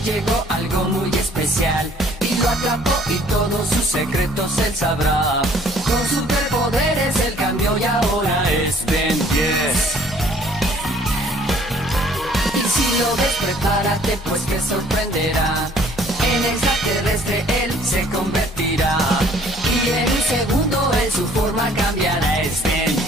llegó algo muy especial y lo atrapó y todos sus secretos él sabrá. Con superpoderes él cambió y ahora es Ben 10. Y si lo ves, prepárate, pues te sorprenderá. En extraterrestre él se convertirá y en un segundo en su forma cambiará. Es Ben 10.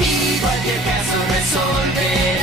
Y cualquier caso resolverá.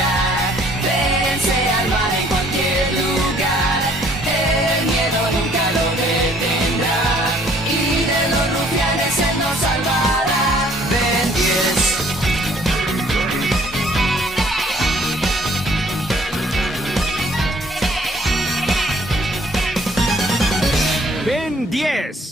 Ben 10.